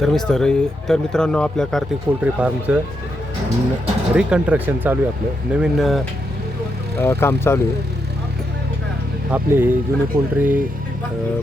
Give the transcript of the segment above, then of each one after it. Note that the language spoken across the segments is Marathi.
तर मिस्टर तर मित्रांनो आपल्या कार्तिक पोल्ट्री फार्मचं रिकन्स्ट्रक्शन चालू आहे आपलं. नवीन काम चालू आहे. आपली ही जुनी पोल्ट्री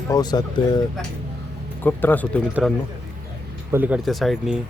पावसात खूप त्रास होतो मित्रांनो. पलीकडच्या साईडनी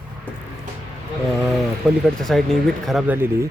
पलीकडच्या साईडनी वीट खराब झालेली.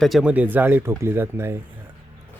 त्याच्यामध्ये जाळी ठोकली जात नाही.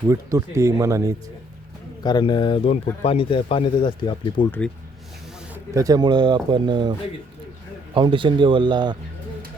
वीट तुटते मनानेच. कारण दोन फूट पाणी पाण्यातच असते आपली पोल्ट्री. त्याच्यामुळं आपण फाउंडेशन लेवलला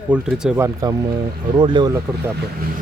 पोल्ट्रीचं बांधकाम रोड लेवलला करतो आपण.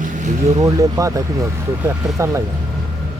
जे रोड लेवल पाहता तुम्ही तो ट्रॅक्टर चालला आहे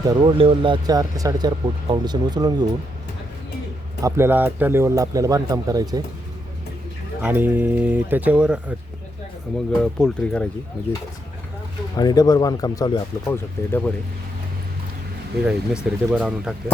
त्या रोड लेवलला चार ते साडेचार फूट फाउंडेशन उचलून घेऊन आपल्याला त्या लेवलला आपल्याला बांधकाम करायचं आहे आणि त्याच्यावर मग पोल्ट्री करायची. म्हणजे आणि डबर बांधकाम चालू आहे आपलं. पाहू शकते डबर आहे. हे काही मिस्त्री डबर आणून टाकते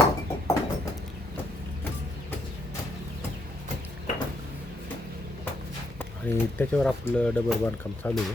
आणि त्याच्यावर आपलं डबर बांधकाम चालू आहे.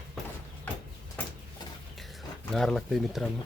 गार लागतंय मित्रांनो.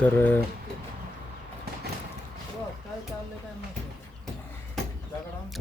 तर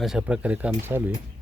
अशा प्रकारे काम चालू आहे.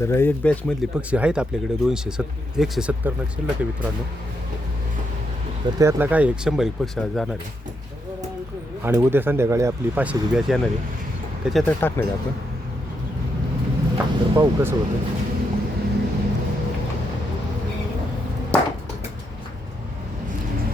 तर एक बॅचमधले पक्षी आहेत आपल्याकडे दोनशे सत् एकशे सत्तर नग शिल्लक आहे मित्रांनो. तर त्यातला काय एक शंभर एक पक्षी जाणार आहे. आणि उद्या संध्याकाळी आपली पाचशेची बॅच येणार आहे. त्याच्यातच टाकणार आहे आपण. तर पाहू कसं होतं.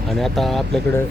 आणि आता आपल्याकडं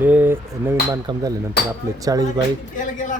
हे नवीन बांधकाम झाल्यानंतर आपले चाळीस बाय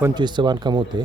पंचवीसचं बांधकाम होते.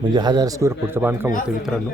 म्हणजे हजार स्क्वेअर फूटचं बांधकाम होतं मित्रांनो.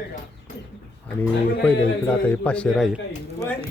आणि पहिलं इकडं आता हे पाचशे राहील.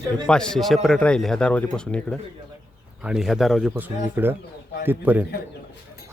हे पाचशे सेपरेट राहील ह्या दरवाजेपासून इकडं आणि ह्या दरवाजेपासून इकडं तिथपर्यंत.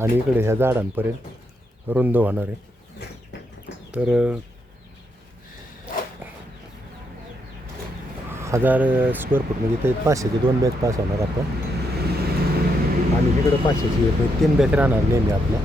आणि इकडे ह्या झाडांपर्यंत रुंद होणार आहे. तर हजार स्क्वेअर फूट म्हणजे ते पाचशेचे दोन बॅच पास होणार आपण आणि तिकडं पाचशेची येत नाही तीन बॅच राहणार नेहमी आपल्या.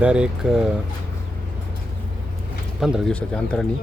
दर एक पंधरा दिवसाच्या अंतराने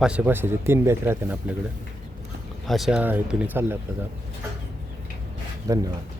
पाचशे पाचशेचे तीन बॅच राहते ना आपल्याकडं. अशा हेतूने चाललं आपलं धन्यवाद.